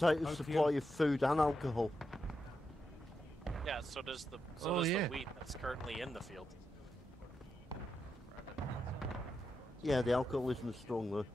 potatoes Opium. supply you food and alcohol. Yeah, so does the so Oh, does yeah. the wheat that's currently in the field. Yeah, the alcohol isn't as strong though.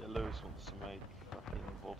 Yeah, Lewis wants to make fucking vodka.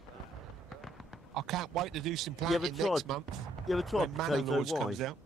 I can't wait to do some You ever planting next tried month You ever tried when Manor potato Lords wine? comes out.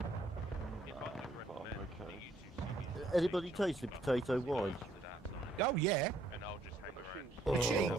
Uh, but I'm okay. Anybody tasted potato wine? Oh yeah, Oh, Machine.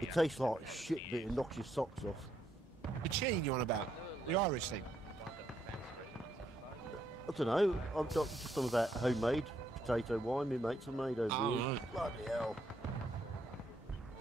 It tastes like shit, but it knocks your socks off. Machine you on about the Irish thing. I don't know. I'm not just on about homemade potato wine. My mates have made over Oh, here. right. Bloody hell!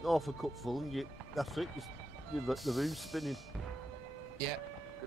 Half a cupful, and you, that's it. Just, you, the, the room's spinning. Yeah.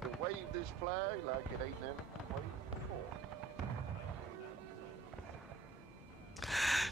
Gonna wave this flag like it ain't never been waved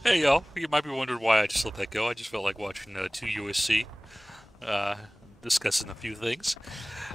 Hey y'all, you might be wondering why I just let that go. I just felt like watching uh, 2 USC, uh, discussing a few things.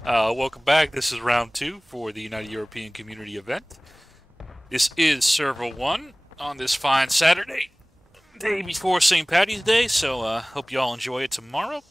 Uh, welcome back. This is round two for the United European Community event. This is Server 1 on this fine Saturday, day before St. Patty's Day, so uh, hope y'all enjoy it tomorrow.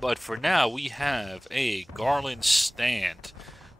But for now, we have a Garland stand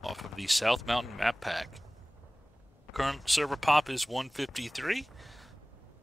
off of the South Mountain map pack. Current server pop is 153.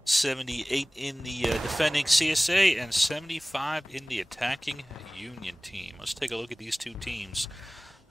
78 in the uh, defending CSA and 75 in the attacking Union team. Let's take a look at these two teams.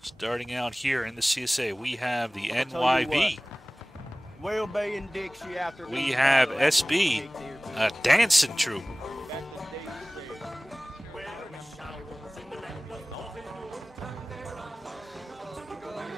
Starting out here in the CSA, we have the I'll tell you NYV. Bay and Dixie after We have SB, we take their- a dancing troop.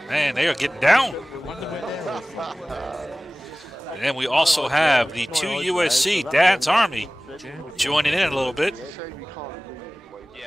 Man, they are getting down. And then we also have the two USC Dad's Army joining in a little bit.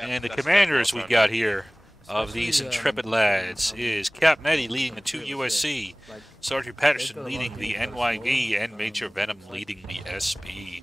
And the commanders we've got here of these intrepid lads is Cap Netty leading the two USC, Sergeant Patterson leading the NYV, and Major Venom leading the SB.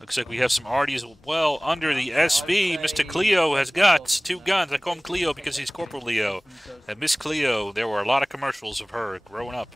Looks like we have some arties well under the SB. Mr. Cleo has got two guns. I call him Cleo because he's Corporal Leo. And Miss Cleo, there were a lot of commercials of her growing up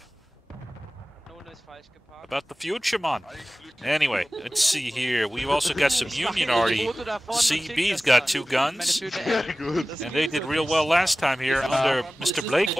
about the future, man. Anyway, let's see here. We've also got some Union arty. CB's got two guns, and they did real well last time here under Mr. Blake.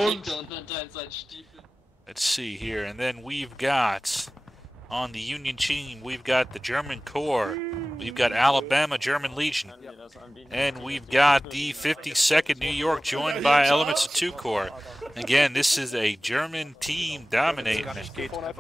Let's see here, and then we've got on the Union team, we've got the German Corps, we've got Alabama German Legion, and we've got the 52nd New York joined by elements of two Corps. Again, this is a German team dominating.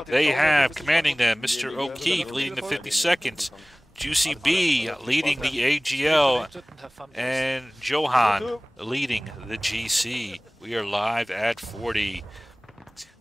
They have commanding them Mr. O'Keefe leading the 52nd, Juicy B leading the AGL, and Johan leading the GC. We are live at 40.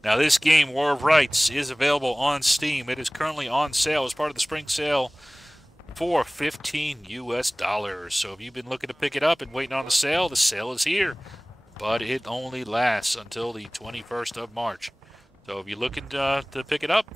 Now, this game, War of Rights, is available on Steam. It is currently on sale as part of the spring sale for 15 US dollars. So if you've been looking to pick it up and waiting on the sale, the sale is here. But it only lasts until the 21st of March. So if you're looking to, to pick it up,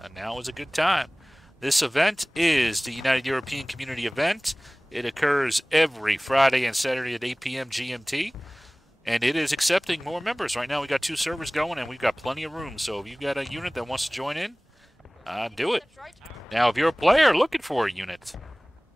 uh, now is a good time. This event is the United European Community event. It occurs every Friday and Saturday at 8 p.m. GMT. And it is accepting more members. Right now we got two servers going and we've got plenty of room. So if you've got a unit that wants to join in, uh, do it. Now if you're a player looking for a unit,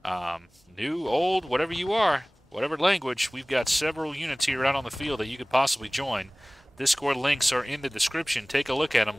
um, new, old, whatever you are, whatever language, we've got several units here out on the field that you could possibly join. Discord links are in the description. Take a look at them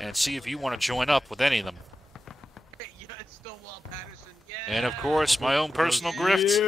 and see if you want to join up with any of them. And of course, my own personal grift.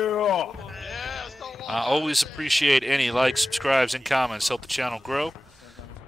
I always appreciate any likes, subscribes, and comments. Help the channel grow.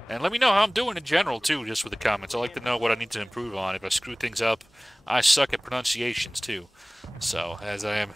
And let me know how I'm doing in general, too, just with the comments. I like to know what I need to improve on. If I screw things up, I suck at pronunciations, too. So, as I am...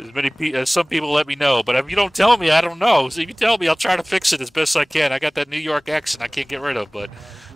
As many pe- as some people let me know, but if you don't tell me, I don't know. So if you tell me, I'll try to fix it as best I can. I got that New York accent I can't get rid of, but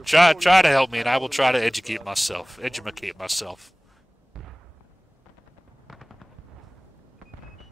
try try to help me, and I will try to educate myself, educate myself.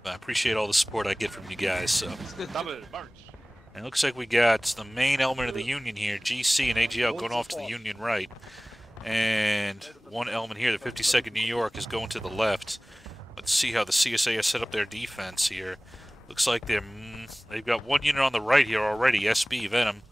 I appreciate all the support I get from you guys. So. And it looks like we got the main element of the Union here, GC and AGL going off to the Union right. And one element here, the 52nd New York, is going to the left. Let's see how the CSA has set up their defense here. Looks like they're, mm, they've got one unit on the right here already, SB Venom.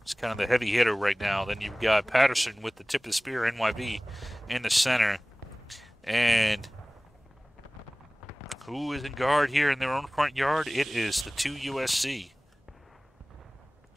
It's kind of the heavy hitter right now. Then you've got Patterson with the tip of the spear, NYV, in the center. And who is in guard here in their own front yard? It is the 2 USC.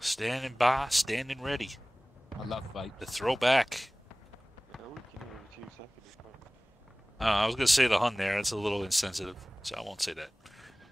Standing by, standing ready I love vape. to throw back. Yeah, we can every two seconds. can't we? Uh, I was going to say the Hun there. It's a little insensitive, so I won't say that.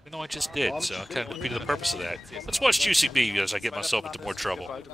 Even though I just did, so I kind of defeated the purpose of that. Let's watch Juicy QCB as I get myself into more trouble. Right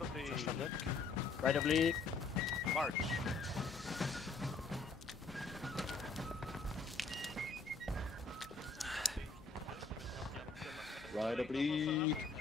of the Right oblique. march. Right oblique.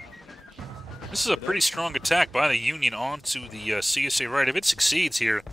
This is a pretty strong attack by the Union onto the uh, CSA right. If it succeeds here,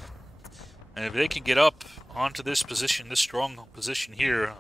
and if they can get up onto this position, this strong position here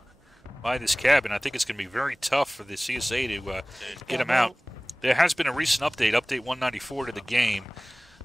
by this cabin, I think it's going to be very tough for the CSA to uh, get them out. There has been a recent update, update 194 to the game.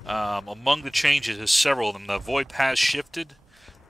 Um, among the changes is several of them. The VoIP has shifted.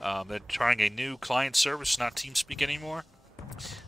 Um, they're trying a new client service, not TeamSpeak anymore.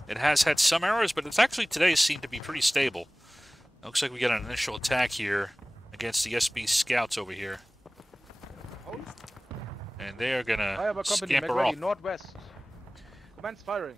It has had some errors, but it's actually today seemed to be pretty stable. Looks like we got an initial attack here against the SB scouts over here. And they are gonna Fireball company, scamper make off. ready, northwest. Commence firing.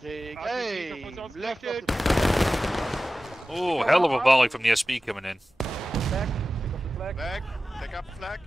Take aim. Left of the Oh, hell of a volley from the SB coming in. Back, pick up the flag. flag. Take up flag.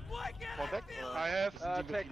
Fall back. I have. Uh, take,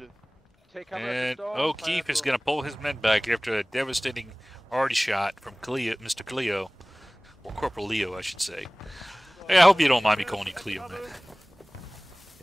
take cover And. O'Keefe is going to pull his men back after a devastating arty shot from Cleo, Mr. Cleo. Or Corporal Leo, I should say. Hey, I hope you don't mind me calling you Cleo, man.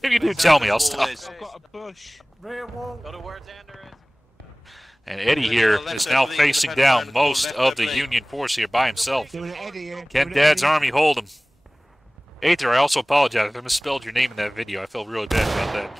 If you do, tell me, I'll stop. I've got a bush. Go to where Xander is. And Eddie here is now facing down most of the Union force here by himself. Doing it Eddie here. Can Dad's army hold him? Aether, I also apologize. If I misspelled your name in that video. I felt really bad about that.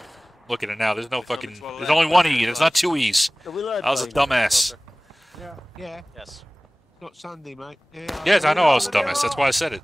Look at it now. There's no fucking. There's only one E. There's not two E's. Are we live I was a dumbass. Yeah, yeah. Yes. Not Sunday, mate. Yeah. Yes, I know I was a dumbass. That's why I said it.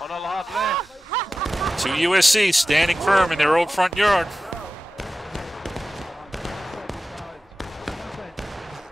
On a hard left. Two USC standing firm in their old front yard.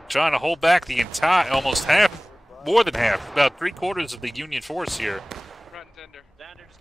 Trying to hold back the entire, almost half, more than half, about three quarters of the Union force here.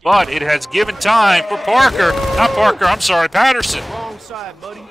Xander, just keep But it has given time for Parker, not Parker, I'm sorry, Patterson, Wrong side, buddy.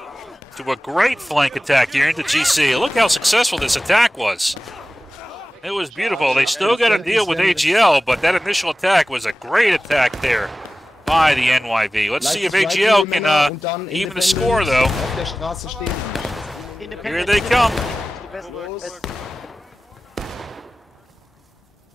to a great flank attack here into GC. Look how successful this attack was. It was beautiful. They still got to deal with AGL, but that initial attack was a great attack there by the NYV. Let's see if AGL can uh, even the score, though. Auf der Straße stehen. Here they come.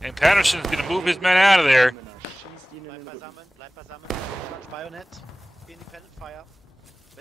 And Patterson's going to move his men out of there.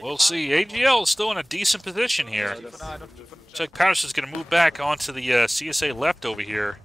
We'll see. AGL is still in a decent position here. Looks like Patterson's going to move back onto the uh, CSA left over here.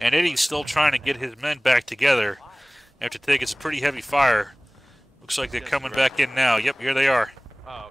And Eddie's still trying to get his men back together after taking some pretty heavy fire. Looks like they're coming back in now. Yep, here they are. Oh.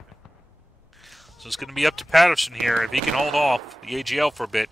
So it's going to be up to Patterson here if he can hold off the AGL for a bit.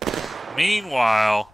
Meanwhile,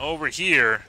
over here,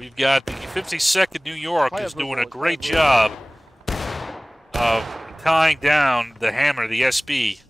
we've got the 52nd New York is doing a great job of tying down the hammer, the SB.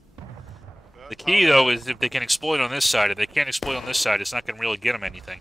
The key, though, is if they can exploit on this side. If they can't exploit on this side, it's not going to really get them anything.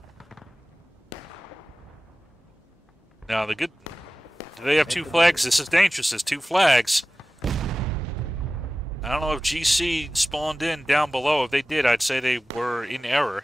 Now, the good... Do they have two flags? This is dangerous. There's two flags. I don't know if GC spawned in down below. If they did, I'd say they were in error.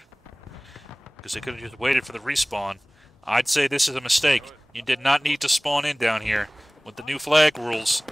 Because they could have just waited for the respawn. I'd say this is a mistake. You did not need to spawn in down here. With the new flag rules,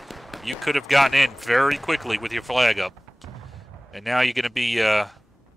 you could have gotten in very quickly with your flag up. And now you're going to be uh,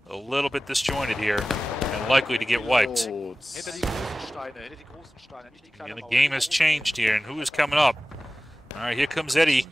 a little bit disjointed here and likely to get wiped. And the game has changed here, and who is coming up? All right, here comes Eddie.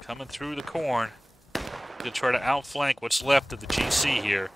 Coming through the corn to try to outflank what's left of the GC here.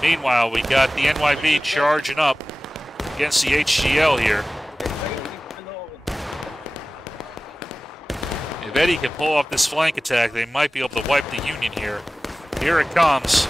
Meanwhile, we got the NYV charging up against the AGL here. If Eddie can pull off this flank attack, they might be able to wipe the Union here. Here it comes.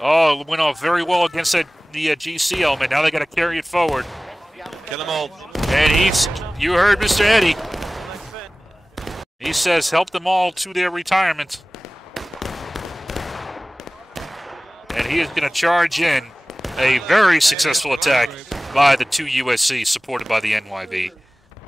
Oh, it went off very well against that, the uh, GC element. Now they got to carry it forward. Kill them all. And he's, you heard Mr. Eddie. He says help them all to their retirement. And he is going to charge in a very successful attack by the two USC supported by the NYV.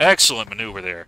Excellent maneuver there.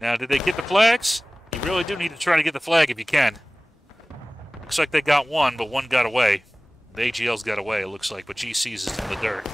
Now, did they get the flags? You really do need to try to get the flag if you can. Looks like they got one, but one got away. The AGL's got away, it looks like, but GC's is in the dirt.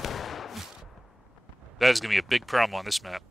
That is going to be a big problem on this map.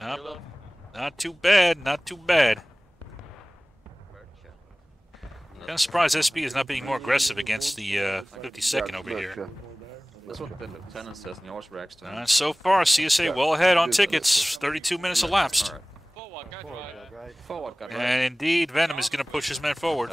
Not, not too bad, not too bad. Kind of surprised SB is not being more aggressive against the uh, 52nd over here. That's what the lieutenant says in yours, Braxton. Uh, so far, CSA well ahead on tickets. 32 minutes elapsed. Alright. Forward, guys, right. Forward, got right. And indeed, Venom is going to push his men forward.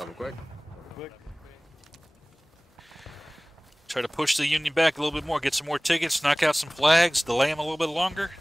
Try to push the Union back a little bit more, get some more tickets, knock out some flags, delay them a little bit longer.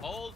Hold.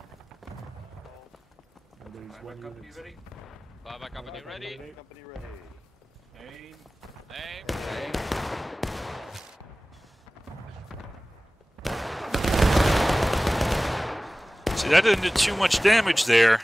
Flyback company ready. Company ready. Aim. See, that didn't do too much damage there.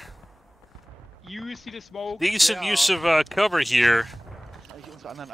You see the smoke? Decent use of uh, cover here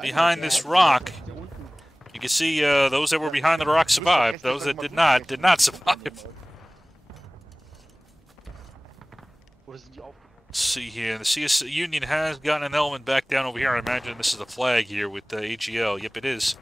behind this rock. You can see uh, those that were behind the rock survived. Those that did not, did not survive. Let's see here. The CS Union has gotten an element back down over here. I imagine this is the flag here with the AGL. Yep, it is.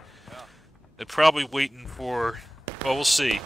They're probably waiting for... Well, we'll see.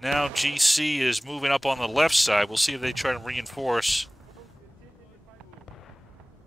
Now GC is moving up on the left side. We'll see if they try to reinforce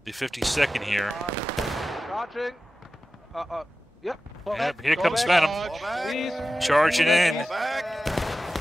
the 52nd here. Charging. Uh, uh, yep. Yep, here Go comes back. Venom. Charging in.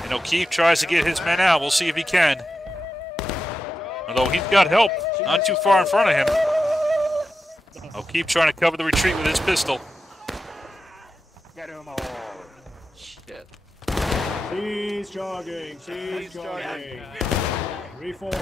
And O'Keefe tries to get his men out. We'll see if he can. Although he's got help not too far in front of him. Oh, I'll keep trying to cover the retreat with his pistol. Shit. Cease jogging. Cease jogging. Reform.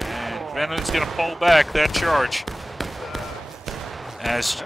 And Venom's going to pull back that charge. As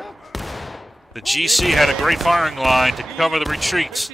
the GC had a great firing line to cover the retreats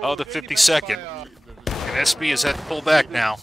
of the 52nd. And SB has had to pull back now.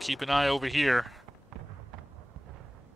Keep an eye over here.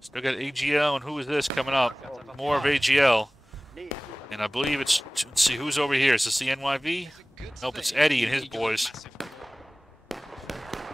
Still got AGL, and who is this coming up? More of AGL. And I believe it's, let's see, who's over here? Is this the NYV? Nope, it's Eddie and his boys.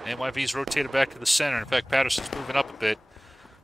NYV's rotated back to the center. In fact, Patterson's moving up a bit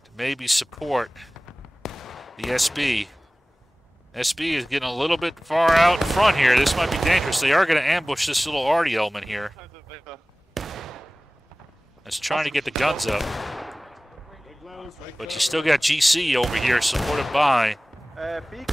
to maybe support the SB. SB is getting a little bit far out front here. This might be dangerous. They are going to ambush this little arty element here. That's trying to get the guns up. But you still got GC over here supported by Äh, Peak.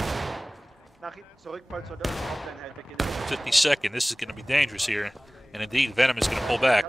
Nach hinten zurück, Panzer der Haupteinheit beginnen. 52nd. This is going to be dangerous here. And indeed, Venom is going to pull back.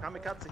Kamikaze.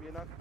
Mir lang.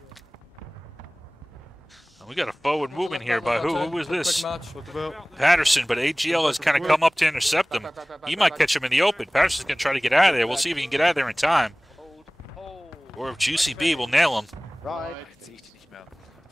We got a forward movement here by who? Who is this? Patterson, but AGL has kind of come up to intercept him. He might catch him in the open. Patterson's going to try to get out of there. We'll see if he can get out of there in time. Or if Juicy B will nail him. Right.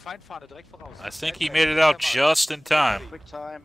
Feindfahne direkt voraus. I think he made it out just in time. Quick time.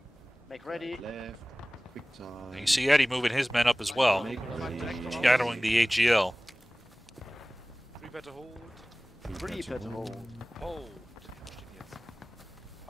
Make ready. Left. Big time. You can see Eddie moving his men up as well, Make shadowing the AGL. Three better hold. Free better hold. Hold.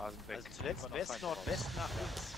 Stehen jetzt. Sind weg. Also zuletzt West, Nordwest nach uns.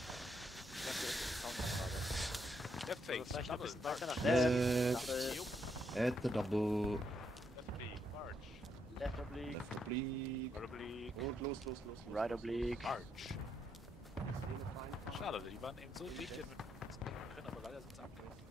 Left face. Vielleicht ein bisschen weiter nach Left. Double. At the double. Left B. March. Left oblique, Left oblique. Right oblique. Und los, los, los. los. right oblique. March. Schade, die waren eben so dicht hier mit drin, aber leider sind sie abgelaufen.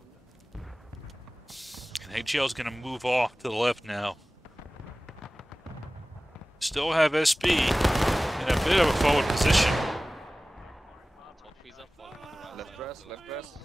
And AGL's going to move off to the left now. Still have SB in a bit of a forward position. Left press, left press.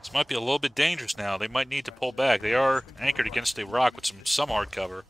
This might be a little bit dangerous now. They might need to pull back. They are anchored against a rock with some some hard cover.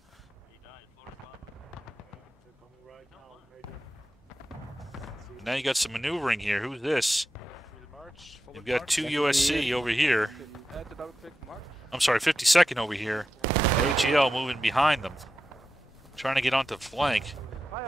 Now you got some maneuvering here. Who's this? You've got two. USC over here. Add the double quick march. I'm sorry, 52nd over here. AGL moving behind them. Trying to get onto flank.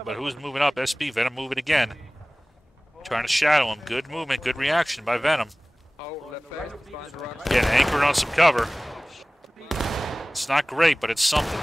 But who's moving up? SB, Venom moving again. Trying to shadow him. Good movement, good reaction by Venom. Again, anchored on some cover. It's not great, but it's something.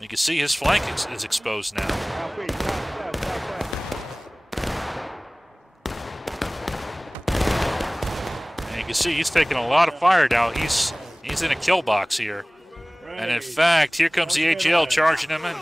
You can see his flank is, is exposed now. And you can see he's taking a lot of fire now. He's he's in a kill box here. And in fact, here comes the AGL charging him in.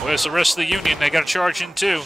Where's the rest of the Union? They got to charge in too.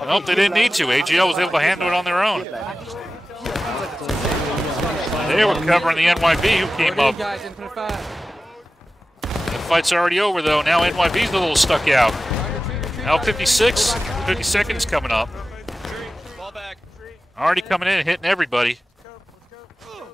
Nope, they didn't need to. AGL was able to handle it on their own. They were covering the NYV who came up. The fight's already over though. Now NYV's a little stuck out. Now 56, 50 seconds coming up. Already coming in and hitting everybody. Oh,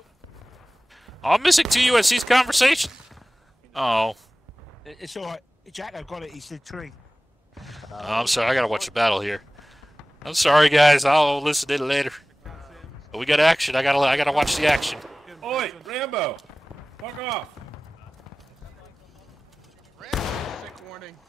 I'm missing two USC's conversation. Oh, It's all right. Jacko got it. He's the tree. Oh, uh, I'm sorry. I gotta watch the battle here. I'm sorry, guys. I'll listen to it later. But we got action. I gotta. I gotta watch the action. Oi, Rambo! Fuck off!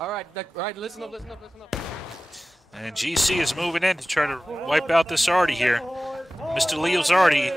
All right, all right. listen up, listen up, listen up. And GC is moving in to try to wipe out this Artie here. Mr. Leo's Artie.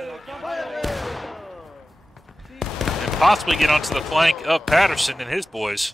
And possibly get onto the flank of Patterson and his boys.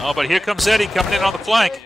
Oh, but here comes Eddie coming in on the flank.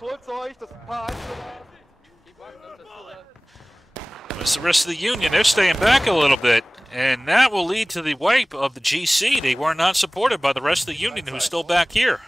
Holt's euch, das Paar It's the rest of the Union. They're staying back a little bit. And that will lead to the wipe of the GC. They were not supported by the rest of the Union who's still back here.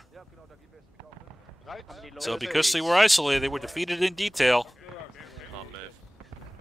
So because they were isolated, they were defeated in detail.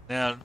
Now,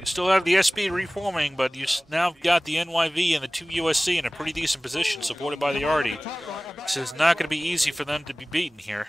you still have the SB reforming, but you now got the NYV and the two USC in a pretty decent position, supported by the Arty. So it's not going to be easy for them to be beaten here.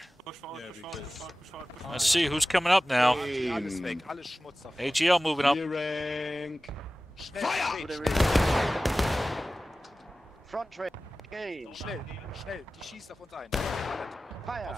Let's see who's coming up now. AGL moving up. Fire.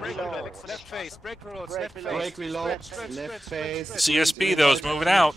Break Reload. reloads, left face, break reloads, left face. reloads. Break reload, left face. stretch. CSB, though, is moving out.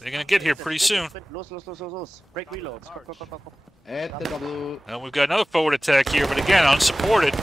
They're going to get here pretty soon. Los, los, los, los, los. Break go. At the double. And we've got another forward attack here, but again, unsupported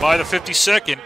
by the 52nd.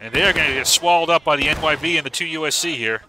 And they're going to get swallowed up by the NYV and the two USC here.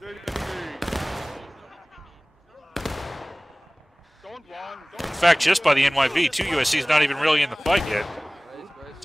In fact, just by the NYV, two USC is not even really in the fight yet.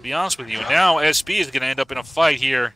To be honest with you, now SB is going to end up in a fight here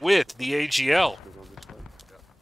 with the AGL.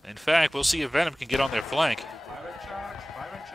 In fact, we'll see if Venom can get on their flank. Fire charge.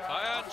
Fire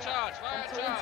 charge, fire charge.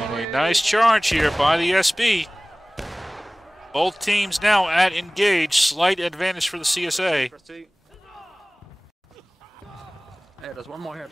And a nice charge here by the SB. Both teams now at engage. Slight advantage for the CSA. Hey, there's one more here.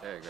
There you go.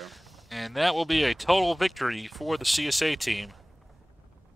And that will be a total victory for the CSA team.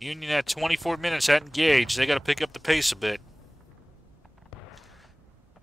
Union at 24 minutes at engage. They got to pick up the pace a bit.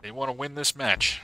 They want to win this match.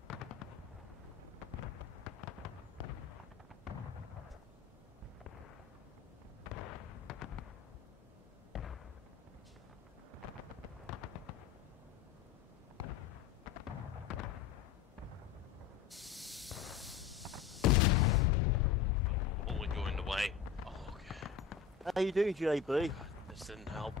How you doing, JB? This didn't help.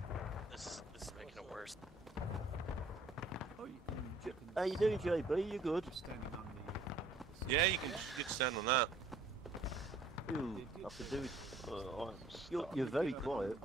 This is, this is making it worse. How you doing, JB? You good? Yeah, you can you can stand on that. Ooh, I do it. Uh, oh, you're, you're very quiet.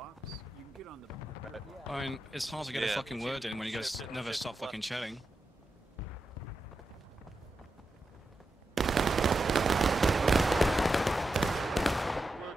I mean, it's hard to get yeah. a fucking word in when you guys never stop fucking chatting. Work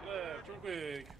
left.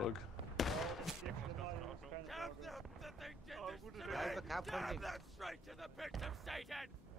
Zurück.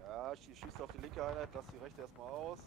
Ja, schieß, schieß auf die linke Einheit, lass die rechte erstmal aus.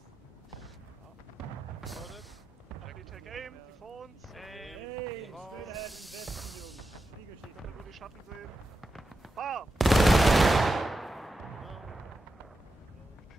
Take aim, die vor uns. Aim. Könnt ihr nur die Schatten sehen? Fahr!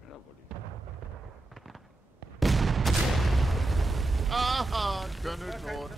Schöner Volley. Aha, gönne Not.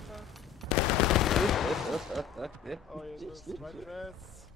Oh, jetzt ist mein Dress.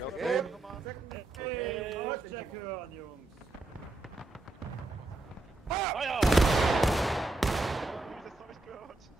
Okay.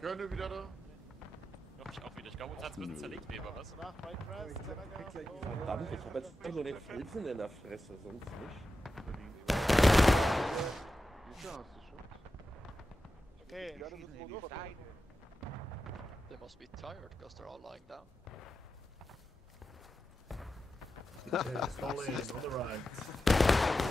Gönne wieder da. Glaub ich auch wieder. Ich glaube, uns hat's kurz zerlegt, Weber, was? Nach bei Dress. Verdammt, ich hab jetzt nur den Felsen in der Fresse, sonst nicht. A full over. They must be tired because they're all lying down. Fall in, on the right.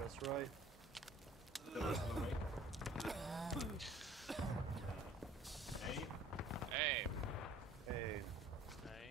That's right. Aim. Hey.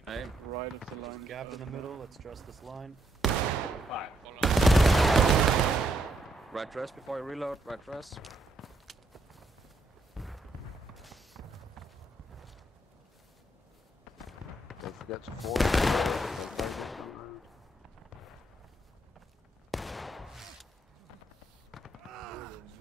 Aim. Right of the line. Gap in the middle, let's trust this line. Right dress before you reload. Right dress. Don't forget to fall.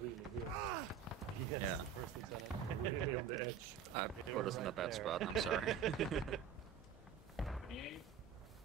Really here. Yes, Yeah. first lieutenant. Really on the edge. I put us in a bad there. spot. I'm sorry.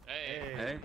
Hey. Aim.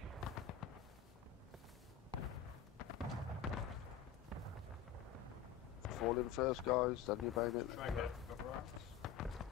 Fall in first, guys, then you bang it.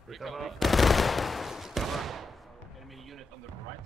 Recover. Enemy unit on the right.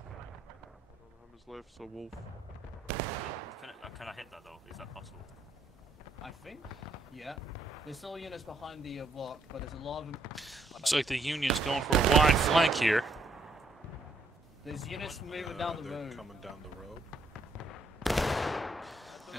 Hammers left, so Wolf. Can I, can I hit that though? Is that possible? I think. Yeah. There's still units behind the uh, block, but there's a lot of them. Looks like the Union's going for a wide flank here. There's units moving down the road. Coming down the road.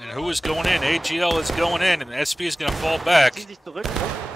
And who is going in? AGL is going in, and SB is going to fall back.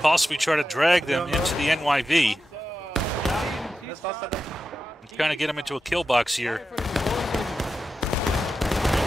Possibly try to drag them into the NYV. And kind of get them into a kill box here.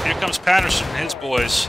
Here comes Patterson and his boys.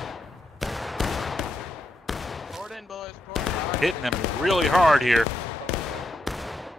Hitting them really hard here.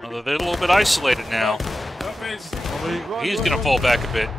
Although they're a little bit isolated now. He's going to fall back a bit.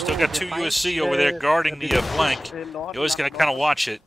Still got two USC over there guarding the uh, flank. You always got to kind of watch it.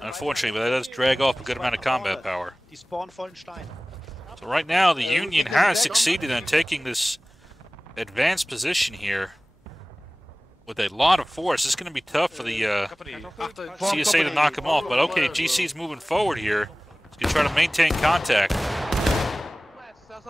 Unfortunately, but that does drag off a good amount of combat power. Die spawnen vollen Stein. So right now, the Union has succeeded in taking this advanced position here with a lot of force. It's going to be tough for the uh, CSA to knock him off. But okay, GC's moving forward here. He's going to try to maintain contact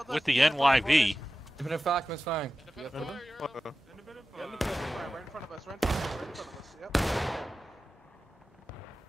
with the NYV. Even if Falcon is fine. Right in front of us, right in front of us, right in front of us. Yep.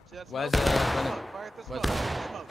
See that Where's, smoke? uh, Venom? Smoke, Fire at the Where's smoke. Venom? Smoke.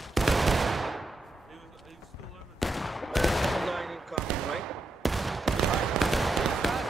Line incoming, right?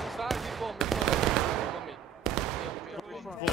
It's fine, people, move on me. Move on me.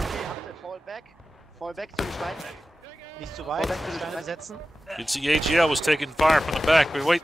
Okay, habt ihr Fall back. Fall back zu den Steinen. Nicht zu weit, zu den Steinen setzen. You can see AGL was taking fire from the back, but wait.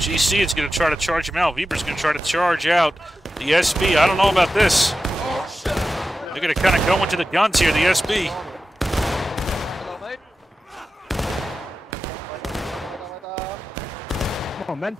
GC is going to try to charge him out. Weber's going to try to charge out the SB. I don't know about this. They're going to kind of go into the guns here, the SB. Come on, man.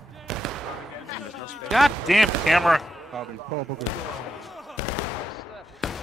God damn camera.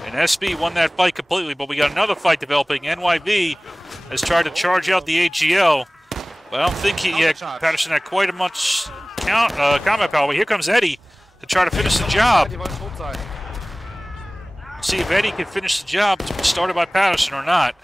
And SB won that fight completely, but we got another fight developing. NYV has tried to charge out the AGL, but I don't think he yet, Patterson had quite a much count, uh, combat power. But here comes Eddie to try to finish the job. See if Eddie can finish the job started by Patterson or not.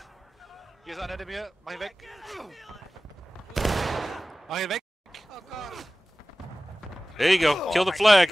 There you go. Kill the flag.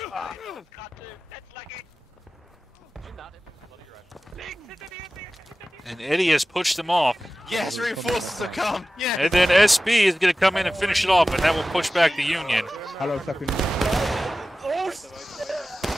And Eddie has pushed them off. Yes, reinforcements have come. Yeah. And then SB is going to come in and finish it off, and that will push back the Union. Hello, second.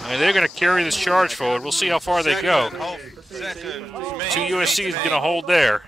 And they're going to carry this charge forward. We'll see how far they go. Two USC is going to hold there.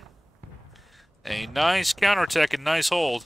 A nice counterattack and nice hold.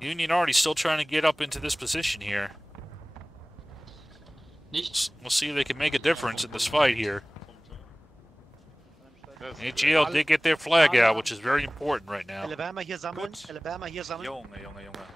Union already still trying to get up into this position here. We'll see if they can make a difference in this fight here. AGL did get their flag out, which is very important right now. Alabama hier sammeln. Alabama hier sammeln. Junge, Junge, Junge.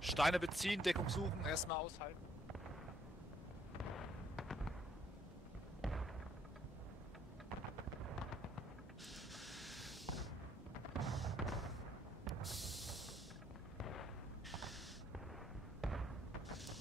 Steine beziehen, Deckung suchen, erstmal aushalten.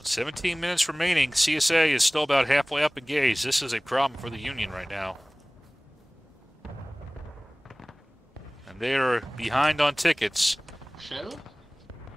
Seventeen minutes remaining. CSA is still about halfway up engaged. This is a problem for the Union right now. And they are behind on tickets. Shell?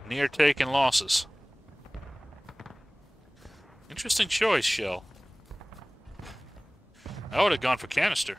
Near taking losses. Interesting choice, Shell. I would have gone for canister.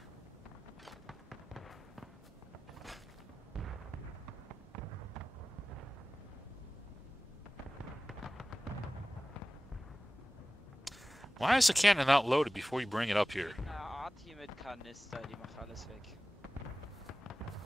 Why is the cannon not loaded before you bring it up here? Arti mit Kanister, die macht alles weg.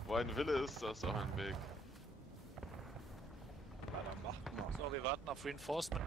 Wo ein Wille ist, da ist auch ein Weg. So, wir warten auf Reinforcement.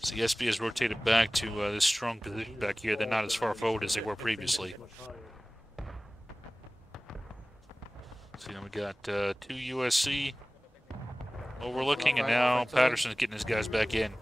So the SB has rotated back to uh, this strong position back here. They're not as far forward as they were previously. So now we got uh, two USC overlooking, and now Patterson's getting his guys back in.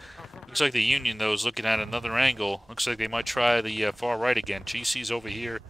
Looks like the Union, though, is looking at another angle. Looks like they might try the uh, far right again. GC's over here,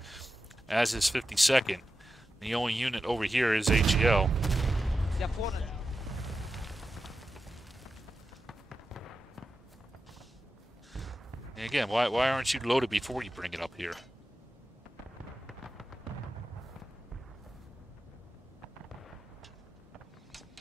as is 52nd. The only unit over here is AGL. And again, why, why aren't you loaded before you bring it up here?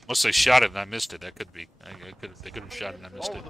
Unless they shot it and I missed it. That could be. I, I could, they could have shot it and I missed it.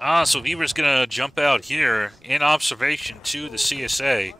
Ah, so Weber's going to jump out here in observation to the CSA.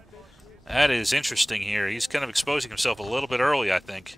That is interesting here. He's kind of exposing himself a little bit early, I think.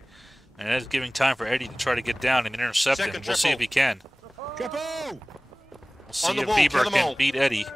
And that's giving time for Eddie to try to get down and intercept him. We'll see if he can. Triple! We'll see On the if wall, Weber can beat Eddie.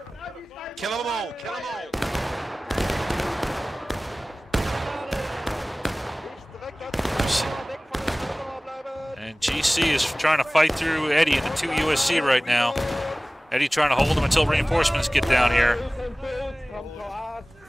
Kill them all, kill them all. And GC is trying to fight through Eddie and the two USC right now. Eddie trying to hold him until reinforcements get down here.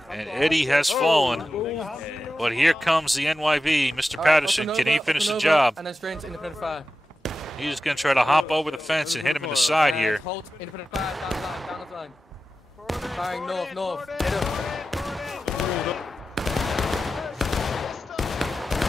And Eddie has fallen. But here comes the NYV, Mr. Patterson. Can he finish the job? And then straight independent fire. He's going to try to hop over the fence and hit him in the side And here. Hold independent fire down the line, down the line. Firing north, north. Hit him.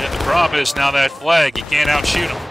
And the problem is now that flag, you can't outshoot him.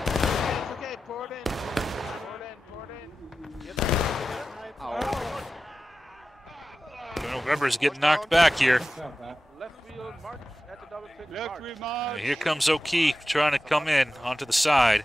Colonel Weber's getting knocked back here. Left wheel, march at the double click. Left wheel And here comes O'Keefe trying to come in onto the side.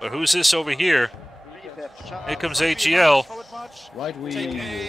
But who's this over here? Here comes AGL.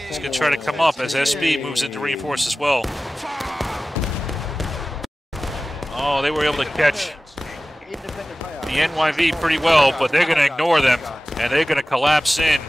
He's going to try to come up as SB moves into reinforce as well. Oh, they were able to catch the NYV pretty well, but they're going to ignore them, and they're going to collapse in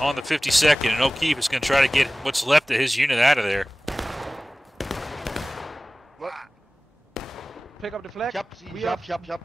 on the 52nd, and O'Keefe is going to try to get what's left of his unit out of there. Pick up the flag. Ich hab sie, ich Wir, hab, ich hab, ich hab.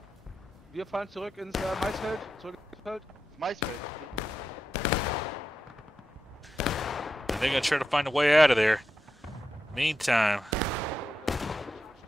wir fallen zurück ins äh, Maisfeld. Zurück ins Feld. Maisfeld. And they're going to try to find a way out of there. Meantime,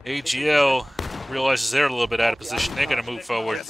AGL realizes they're a little bit out of position. They're going to move forward.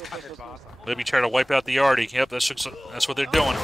Maybe try to wipe out the Artie. Yep, that's, that's what they're doing.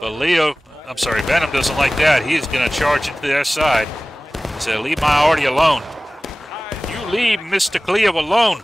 But Leo, I'm sorry, Venom doesn't like that. He's going to charge into their side. He said, leave my Artie alone. You leave Mr. Cleo alone.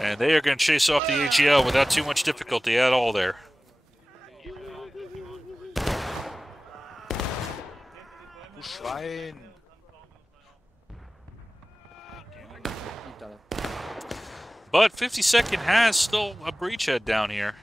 And they are going to chase off the AGL without too much difficulty at all there. Schwein. But 52nd has still a breachhead down here.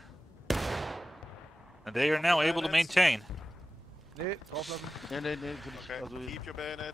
And they are now able to maintain. Nee, drauflassen. Nee, nee, nee. will Also, Keep your bayonet.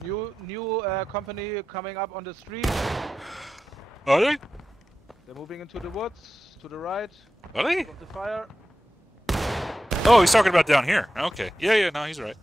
New new uh, company coming up on the street. Are they? They're moving into the woods to the right. Are they? Of the fire. Oh, he's talking about down here. Okay. Yeah, yeah, no, he's right.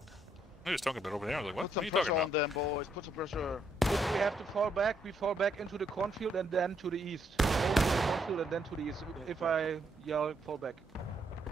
He was talking about over there. I was like, what, Put what some are you pressure talking on about? them, boys. Put some pressure. If we have to fall back, we fall back into the cornfield and then to the east. Go to the cornfield and then to the east. If I yell, fall back.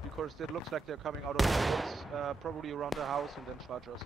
Because it looks like they're coming out of the woods, uh, probably around the house and then charge us.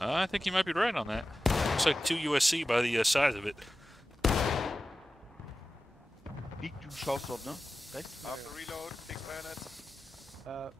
Uh, I think you might be right on that. Looks like two USC by the uh, size of it. Big, du schaust dort, ne? After reload, big bayonet. Uh,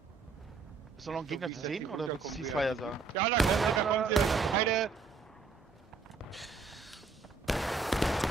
Ist noch noch ein Gegner zu sehen oder willst du Ceasefire sagen? Ja, da kommen sie, da kommen sie. Eine.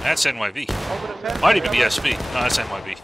That's NYV. Might even be SB. No, that's NYV.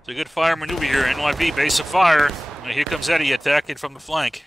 It's a good fire maneuver here. NYV base of fire. And here comes Eddie attacking from the flank.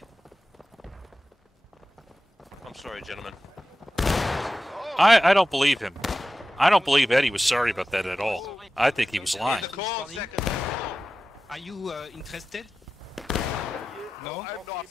I'm sorry, gentlemen. I, I don't believe him. I don't believe Eddie was sorry about that at all. I think he was lying. Are you uh, interested? No? I'm not.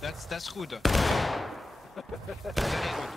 That's that's good. That's very good.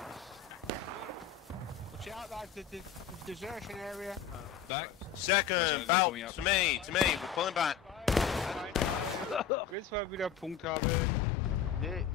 Watch out, like the, the, the desertion area. Back. Second, bout to me, to me. We're pulling back. Willst mal wieder Punkt haben? Nee,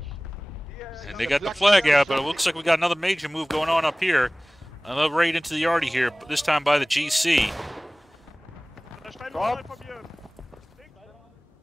And they got the flag out, but it looks like we got another major move going on up here. Another raid into the Yardy here, but this time by the GC.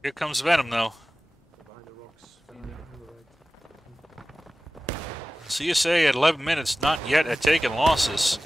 Here comes Venom, though. CSA at 11 minutes, not yet at taking losses.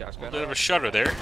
A little bit of a shudder there.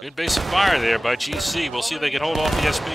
Good base of fire there by GC. We'll see if they can hold off the SB.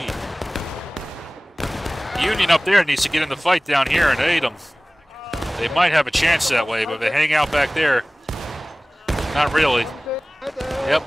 Union up there needs to get in the fight down here and aid them. They might have a chance that way, but if they hang out back there, not really. Yep.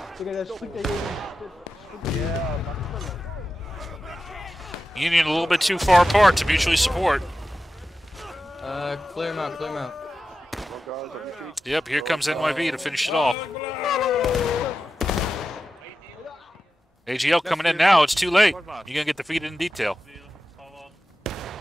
Union a little bit too far apart to mutually support. Uh, clear him out, clear him out. Yep, here comes NYV to finish it off. AGL coming in now. It's too late. You're gonna get defeated in detail.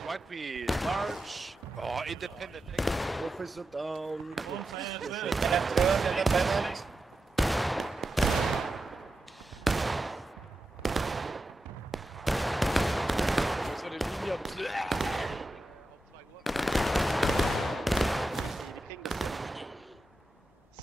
White be large. Oh, independent. Officer down.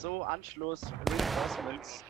So, Anschluss, Reinforcements.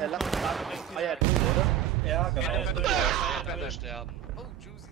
Äh, lass uns mal Feier tun, oder? Ja, Independent sterben. Oh, Juicy's.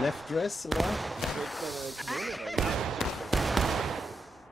Left dress, oder?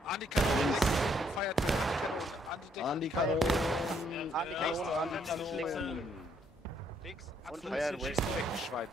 An die Kanone. Feiert An die Kanone. An die Kanone, an die Kanone. Links. Und Und Feier schießt weg, die Schweine.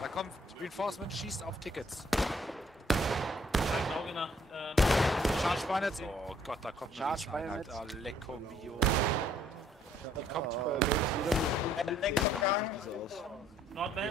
Da kommt Reinforcement, schießt auf Tickets. Charge Bayonets. Oh Gott, da kommt Charge. Bayonets. Ah, Lecco mio. Die kommt. Wir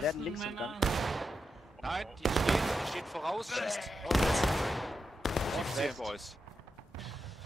werden links umgangen. Nein, die steht, die steht voraus, schießt. Nordwest. 15 Boys.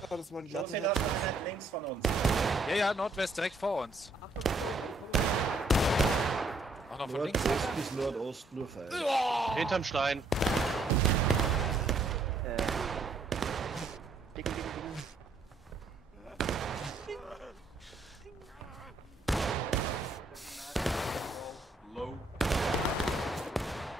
Das war die links von uns. Ja, ja, Nordwest direkt vor uns. Auch noch von links. Nordost bis Nordost nur Feier. Hinterm Stein. Äh. Ding, ding, ding.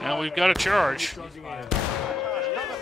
Now we've got a charge.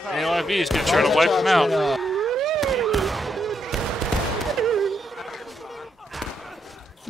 NYV is going to try to wipe them out.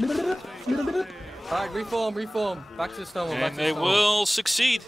Alright, reform, reform. Back to the stone wall, And the they will succeed.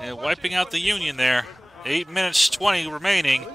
And wiping out the Union there. 8 minutes 20 remaining.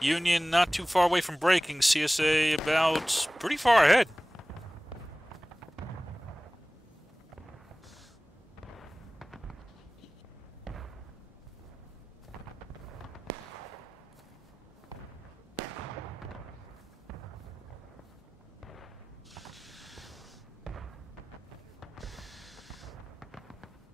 Union not too far away from breaking. CSA about pretty far ahead.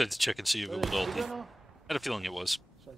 I had to check and see if it was ulti. steht noch? I had a feeling it was. Scheiße.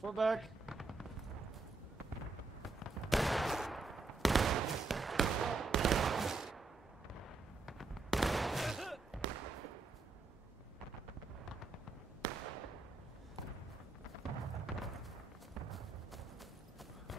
Fall back.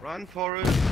Run, Forrest.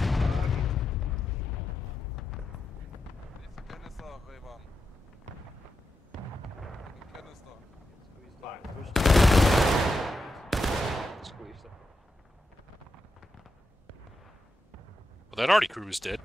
That already crew is dead.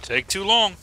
Take too long.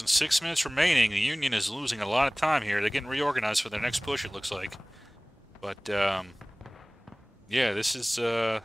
Less six minutes remaining. The Union is losing a lot of time here. They're getting reorganized for their next push, it looks like. But, um, yeah, this is, uh,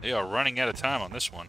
they are running out of time on this one.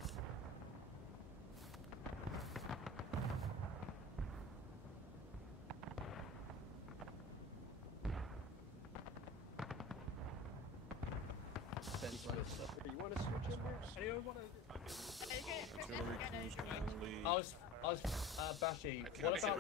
I was, I was, uh, Bashi, what about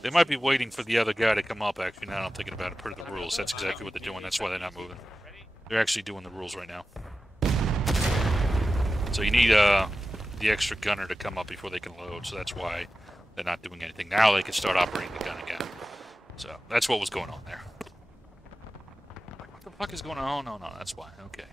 the... They might be waiting for the other guy to come up, actually, now I'm thinking about it, per the rules. That's exactly what they're doing. That's why they're not moving. They're actually doing the rules right now. So you need, uh, the extra gunner to come up before they can load, so that's why they're not doing anything. Now they can start operating the gun again. So, that's what was going on there. Like, What the fuck is going on? Oh, no, no, that's why. Okay.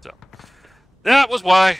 So, that was why.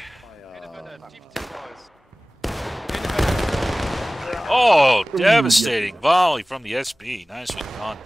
Oh, devastating volley from the SB. Nicely done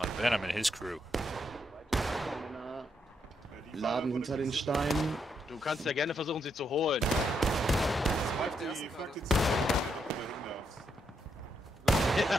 on Venom and his crew. Laden hinter den Steinen. Du kannst ja gerne versuchen, sie zu holen. Frag die, frag die Zuschauer, ob du da hin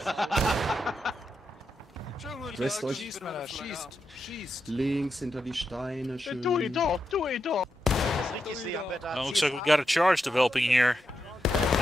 darfst. Rest euch Schießt, schießt. links hinter die Steine. Äh, Schön. Tu ihn doch, tu ihn doch. Well, looks like we've got a charge developing here.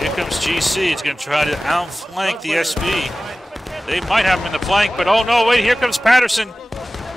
Here comes GC. It's going to try to outflank the SB. They might have him in the flank, but oh no, wait, here comes Patterson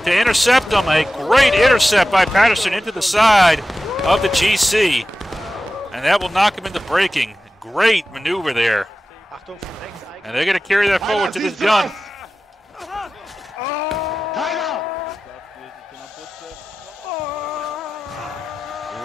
to intercept them. A great intercept by Patterson into the side of the GC. And that will knock him into braking. Great maneuver there. And they're going to carry that forward to this gun.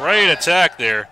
Great attack there.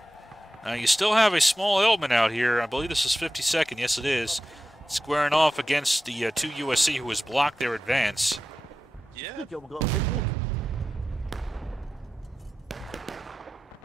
Uh, you still have a small element out here. I believe this is 52nd. Yes, it is. Squaring off against the uh, two USC who has blocked their advance. Yeah. Good job, we got a picnic.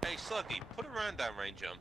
Hey, Sluggy, put a round down range on.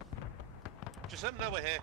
Just let them know we're here.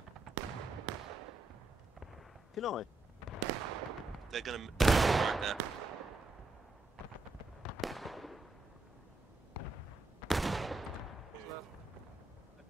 Can I? They're gonna m- right now.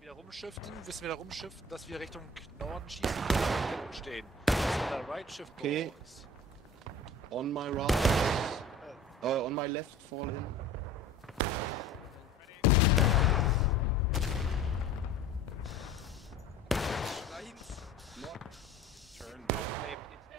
Wieder rumschiften, wissen wir da rumschiften, dass wir Richtung Norden schießen und stehen. Dass wir da right shift Okay. boys. On my right. Uh, on my left, fall in.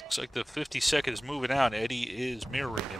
Looks like the 52nd is moving out. Eddie is mirroring him.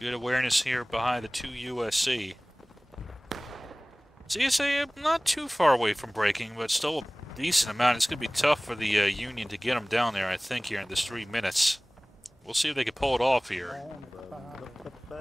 Good awareness here behind the two USC. CSA uh, not too far away from breaking, but still a decent amount. It's going to be tough for the uh, Union to get them down there, I think, here in this three minutes. We'll see if they can pull it off here. All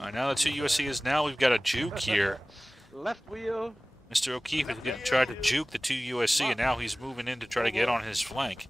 right, now the two USC is now we've got a juke here. Left wheel. Mr. O'Keefe has getting, tried to juke the two USC, and now he's moving in to try to get on his flank.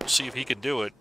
We'll see if he can do it.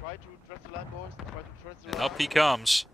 Try to dress the line, boys. Try to dress the And up he comes.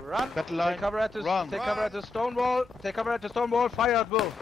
We are in battle line, not a column line. Run. Battle Take line. cover at the Run. take cover at the stone wall. Take cover at the stone wall. Fire at will.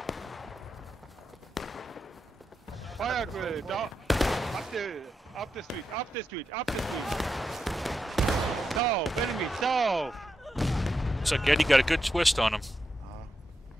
Fire drill, down. Up the, up the street, up the street, up the street. South, enemy, south. Looks like Eddie got a good twist on him.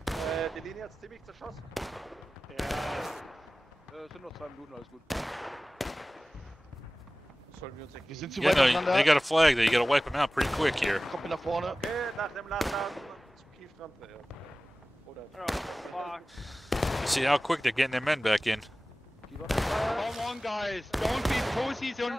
Äh, die Linie ist ziemlich zerschossen. Ja. Äh, sind noch zwei Minuten, alles gut. Sollen wir uns Wir sind zu Yeah, weit no, they got a flag there. You got to wipe them out pretty quick here. Kommt nach vorne. Okay, nach dem Nachladen zum Kielstrand. Ja. Oder? Oh, fuck. See how quick they're getting their men back in. Come on, guys. Don't be pussies on.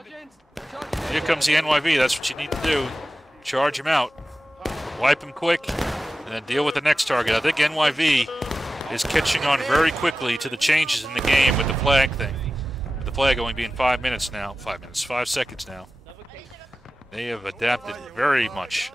Here comes the NYV. That's what you need to do. Charge him out. Wipe him quick. And then deal with the next target. I think NYV is catching on very quickly to the changes in the game with the flag thing. With the flag only being five minutes now. Five minutes. Five seconds now. They have adapted very much.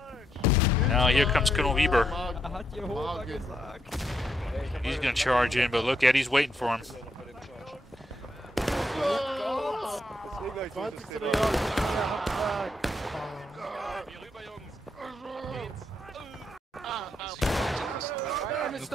Now here comes Colonel Weber. He's going to charge in, but look, Eddie's waiting for him.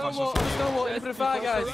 On the on the stone wall, in for fire, guys.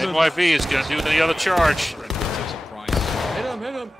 NYV is going to do the other charge. Hit him, hit him.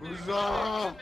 Huzzah!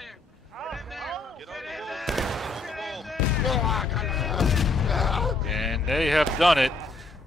And they have done it.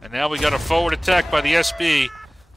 And now we got a forward attack by the SB,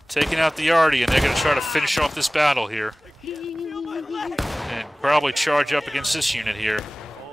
taking out the Arty, and they're going to try to finish off this battle here. And probably charge up against this unit here.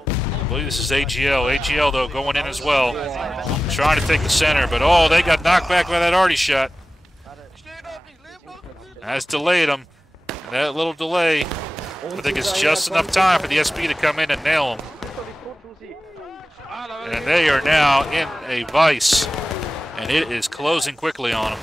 I believe this is AGL. AGL, though, going in as well. Trying to take the center, but oh, they got knocked back by that Arty shot. That's delayed them. And that little delay, I think it's just enough time for the SB to come in and nail them. And they are now in a vice. And it is closing quickly on them.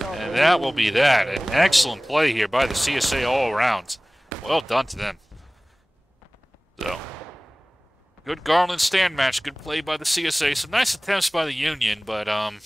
And that will be that. An excellent play here by the CSA all around. Well done to them. So, good Garland stand match. Good play by the CSA. Some nice attempts by the Union, but um,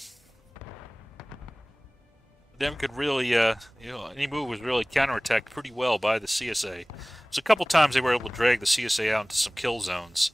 them could really, uh, you know, any move was really counterattacked pretty well by the CSA. There's a couple times they were able to drag the CSA out into some kill zones,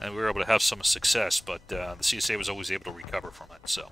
and we were able to have some success, but uh, the CSA was always able to recover from it. So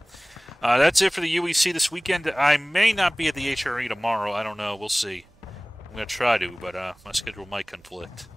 uh, that's it for the UEC this weekend. I may not be at the HRE tomorrow. I don't know. We'll see. I'm going to try to, but uh, my schedule might conflict.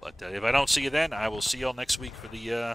But uh, if I don't see you then, I will see y'all next week for the, uh,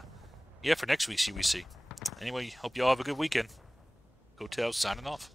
yeah, for next week's UEC. Anyway, hope y'all have a good weekend. Go Tails signing off.